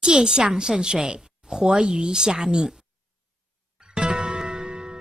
借相圣水，活鱼虾命。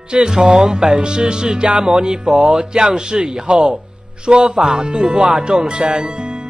自从本师释迦牟尼佛降世以后，说法度化众生，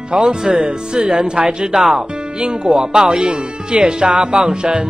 从此世人才知道因果报应，戒杀放生。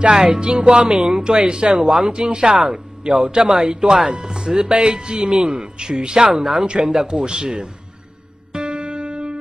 在《金光明最胜王经》上有这么一段慈悲济命、取向囊泉的故事。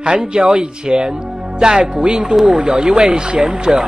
很久以前，在古印度有一位贤者。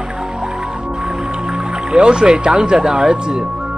流水长者的儿子，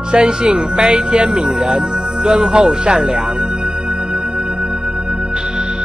生性悲天悯人、敦厚善良。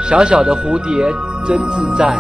小小的蝴蝶真自在，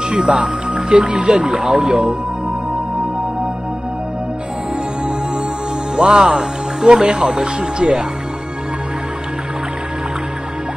去吧，天地任你遨游。哇，多美好的世界啊！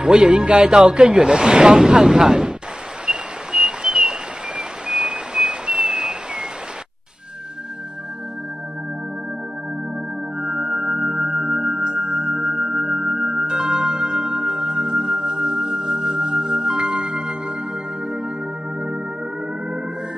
我也应该到更远的地方看看。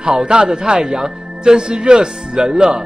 好大的太阳，真是热死人了！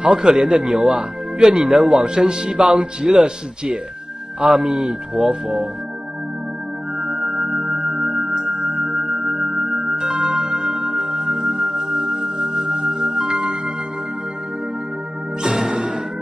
好可怜的牛啊！愿你能往生西方极乐世界，阿弥陀佛。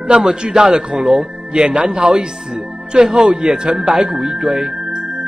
那么巨大的恐龙也难逃一死。最后也成白骨一堆，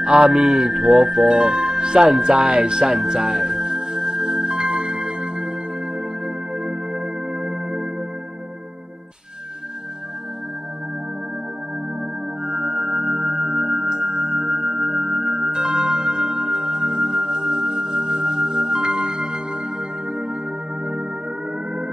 阿弥陀佛，善哉善哉。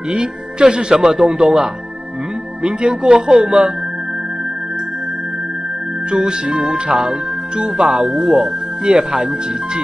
咦，这是什么东东啊？嗯，明天过后吗？诸行无常，诸法无我，涅盘极尽。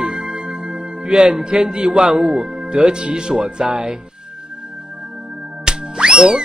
愿天地万物得其所哉。哦，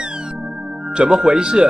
怎么回事？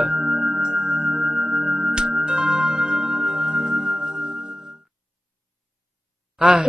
唉，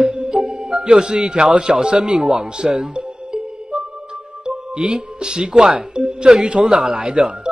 又是一条小生命往生。咦，奇怪，这鱼从哪来的？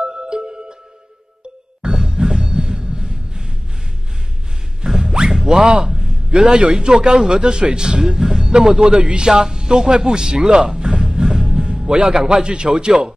哇，原来有一座干涸的水池，那么多的鱼虾都快不行了，我要赶快去求救。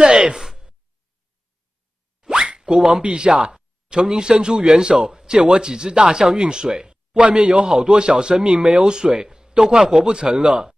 Safe，国王陛下，求您伸出援手，借我几只大象运水。外面有好多小生命没有水，都快活不成了。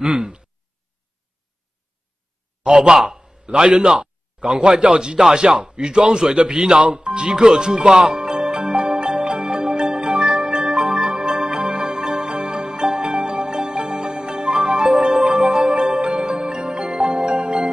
嗯，好吧，来人呐，赶快调集大象与装水的皮囊，即刻出发。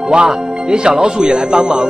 哇，连小老鼠也来帮忙。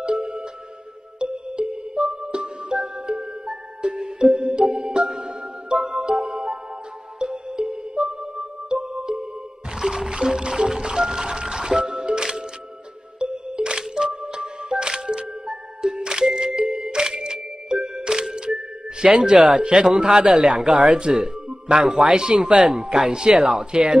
贤者协同他的两个儿子，满怀兴奋，感谢老天，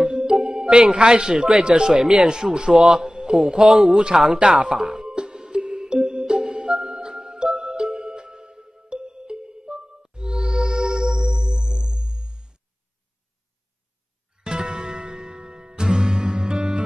并开始对着水面诉说苦空无常大法。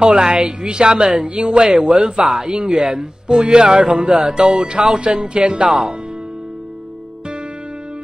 后来，鱼虾们因为闻法因缘，不约而同的都超升天道，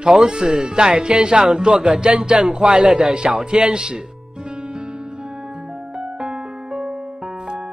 从此在天上做个真正快乐的小天使。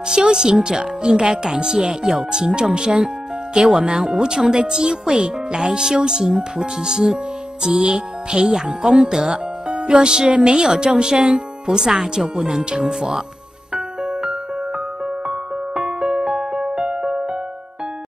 修行者应该感谢有情众生，给我们无穷的机会来修行菩提心及培养功德。若是没有众生，菩萨就不能成佛。